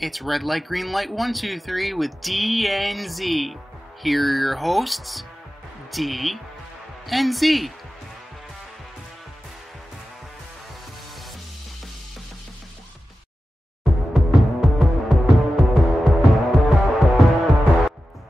It's Red Light, Green Light 123 with D and Z. Here are your hosts, D and Z.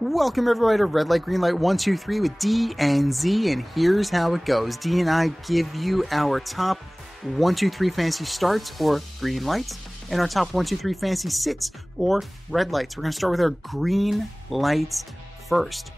Welcome everybody to Red Light Green Light 123 with D and Z, and here's how it goes. D and I give you our top 123 fantasy starts or green lights, and our top 123 fantasy sits or red lights. We're going to start with our green lights first.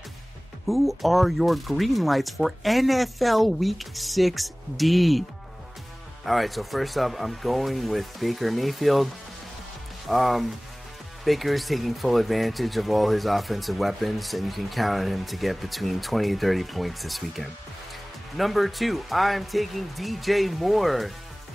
Who are your green lights for NFL Week 6D? All right, so first up, I'm going with Baker Mayfield. Um, Baker is taking full advantage of all his offensive weapons, and you can count on him to get between 20 and 30 points this weekend. Number two, I'm taking DJ Moore.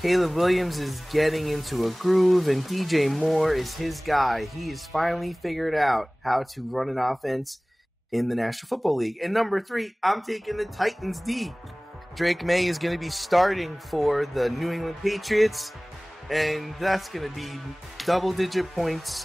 Caleb Williams is getting into a groove, and DJ Moore is his guy. He has finally figured out how to run an offense in the National Football League. And number three, I'm taking the Titans D. Drake Maye is going to be starting for the New England Patriots, and that's going to be double digit points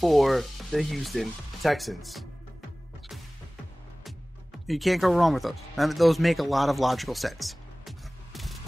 for the Houston Texans. You can't go wrong with those. Those make a lot of logical sense.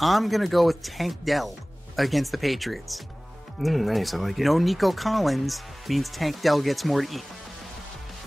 I'm going to go with Tank Dell against the Patriots. Mm, nice, I like it. No Nico Collins means Tank Dell gets more to eat.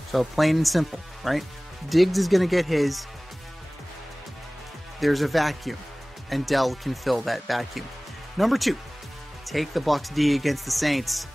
So plain and simple, right? Diggs is going to get his. There's a vacuum, and Dell can fill that vacuum. Number two, take the Bucs D against the Saints.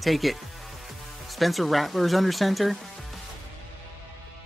Take it. Spencer Rattler is under center.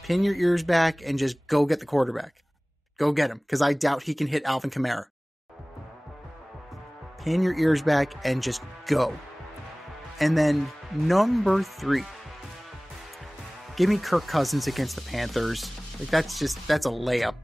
Pin your ears back and just go get the quarterback. Go get him because I doubt he can hit Alvin Kamara. Pin your ears back and just go. And then number three, give me Kirk Cousins against the Panthers. Like that's just that's a layup.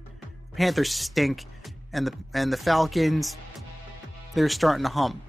Panthers stink, and the and the Falcons, they're starting to hum.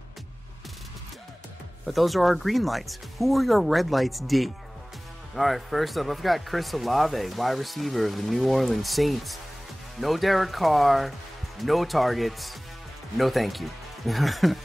But those are our green lights. Who are your red lights, D? All right, first up, I've got Chris Olave, wide receiver of the New Orleans Saints. No Derek Carr, no targets, no thank you.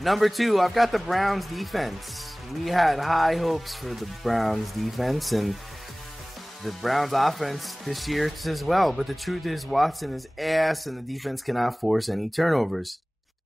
Number two, I've got the Browns defense. We had high hopes for the Browns defense and the Browns offense this year as well. But the truth is, Watson is ass, and the defense cannot force any turnovers.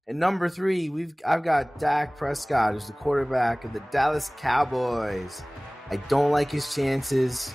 And number three, we've I've got Dak Prescott, who's the quarterback of the Dallas Cowboys. I don't like his chances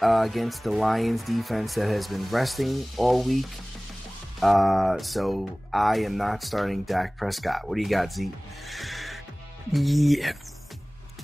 uh, against the Lions defense that has been resting all week. Uh, so I am not starting Dak Prescott. What do you got, Z? Yeah,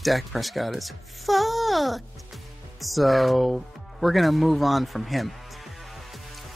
Dak Prescott is fucked. So we're gonna move on from him.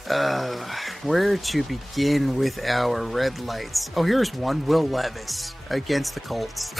Uh, where to begin with our red lights? Oh, here's one: Will Levis against the Colts.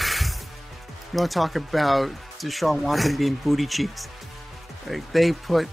you want to talk about Deshaun Watson being booty cheeks? Like, they put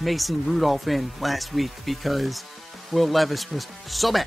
Mason Rudolph in last week because Will Levis was so bad.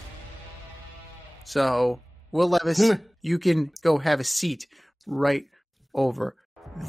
So, Will Levis, Hmm. you can go have a seat right over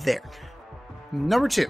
there. Number two,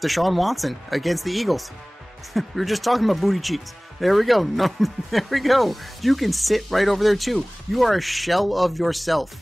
Deshaun Watson against the Eagles. we were just talking about booty cheeks. There we go. No, there we go. You can sit right over there too. You are a shell of yourself.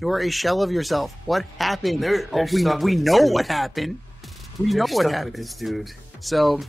You are a shell of yourself. What happened? They're- oh, they're we we know what happened. We You're know what happened. this dude. So,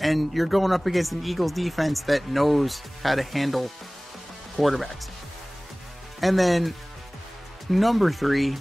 and you're going up against an Eagles defense that knows how to handle quarterbacks. And then number three,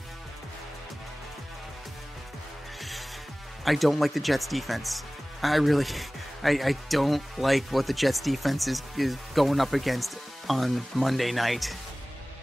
I don't like the Jets defense. I really, I, I don't like what the Jets defense is, is going up against on Monday night.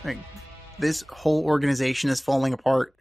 Like, this whole organization is falling apart.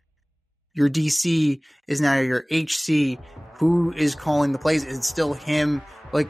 Your DC is now your HC. Who is calling the plays? It's still him? Like,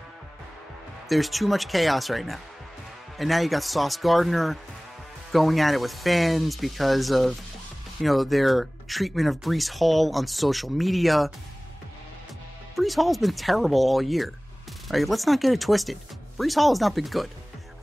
there's too much chaos right now. And now you got Sauce Gardner going at it with fans because of, you know, their treatment of Breece Hall on social media. Breece Hall's been terrible all year. Right? Let's not get it twisted. Breece Hall has not been good.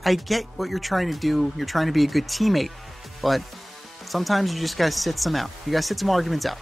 I get what you're trying to do. You're trying to be a good teammate, but sometimes you just gotta sit some out. You gotta sit some arguments out.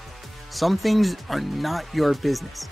Some things are not your business.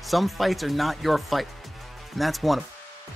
Some fights are not your fight, and that's one of them.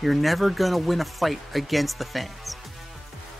You're never gonna win a fight against the fans.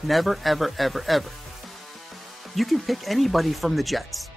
Never, ever, ever, ever. You can pick anybody from the Jets,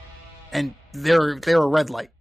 and they're they're a red light.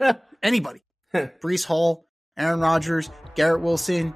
anybody. Breece Hall, Aaron Rodgers, Garrett Wilson,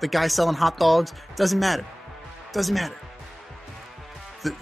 the guy selling hot dogs. Doesn't matter. Doesn't matter. The,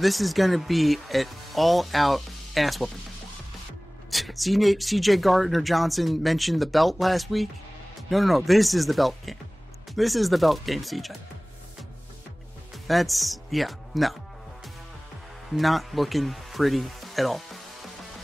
this is going to be an all out ass whooping. CJ Gardner Johnson mentioned the belt last week. No, no, no. This is the belt game. This is the belt game, CJ. That's, yeah, no. Not looking pretty at all.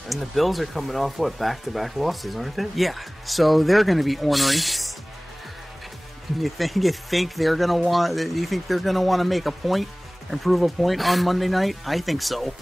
And the Bills are coming off what back to back losses, aren't they? Yeah. So they're going to be ornery. you think you think they're going to want? You think they're going to want to make a point and prove a point on Monday night? I think so.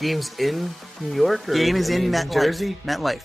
Games in New York or game is I in MetLife. Jersey? MetLife.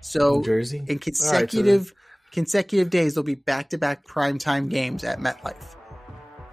So New Jersey? in All right, so consecutive consecutive days, there'll be back to back primetime games at MetLife.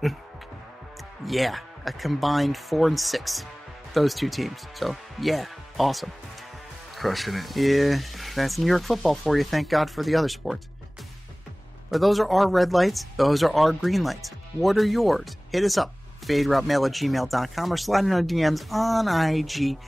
yeah, a combined four and six, those two teams. So yeah, awesome. crushing it. Yeah, that's New York football for you. Thank God for the other sports. But those are our red lights. Those are our green lights. What are yours? Hit us up. FadeRouteMail at gmail.com or slide in our DMs on IG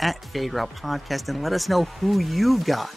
at Fade Podcast and let us know who you got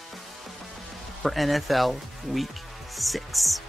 for NFL Week 6.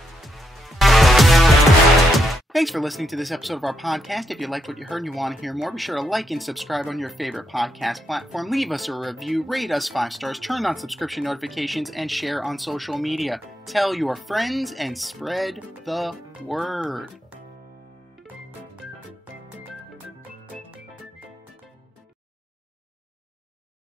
Thanks for listening to this episode of our podcast. If you liked what you heard and you want to hear more, be sure to like and subscribe on your favorite podcast platform. Leave us a review, rate us five stars, turn on subscription notifications, and share on social media. Tell your friends and spread the word.